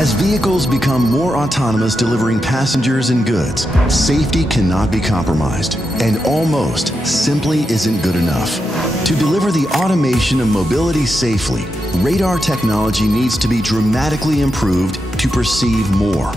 As vehicles become more autonomous delivering passengers and goods, safety cannot be compromised, and almost simply isn't good enough. To deliver the automation of mobility safely, radar technology needs to be dramatically improved to perceive more.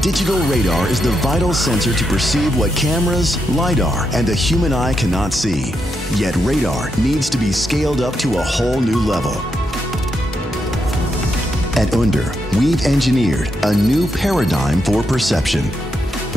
Digital radar is the vital sensor to perceive what cameras, LiDAR, and the human eye cannot see. Yet radar needs to be scaled up to a whole new level. At Uhnder, we've engineered a new paradigm for perception.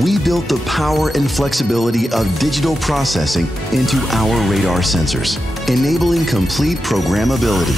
We built the power and flexibility of digital processing into our radar sensors, enabling complete programmability.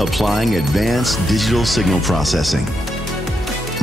Applying advanced digital signal processing,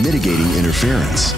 mitigating interference,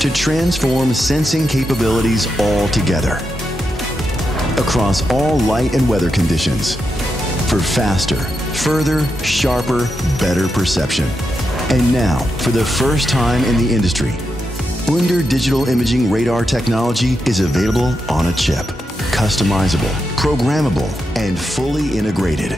to transform sensing capabilities altogether across all light and weather conditions for faster, further, sharper, better perception. And now, for the first time in the industry, Uhnder digital imaging radar technology is available on a chip, customizable, programmable, and fully integrated.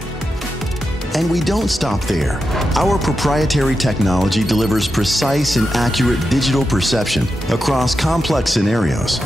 And we don't stop there. Our proprietary technology delivers precise and accurate digital perception across complex scenarios,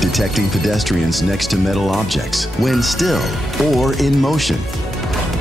detecting pedestrians next to metal objects when still or in motion,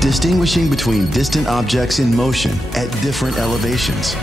distinguishing between distant objects in motion at different elevations,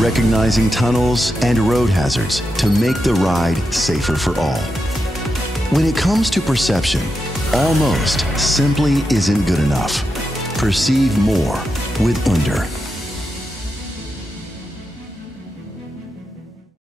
recognizing tunnels and road hazards to make the ride safer for all. When it comes to perception, almost simply isn't good enough. Perceive more with Uhnder.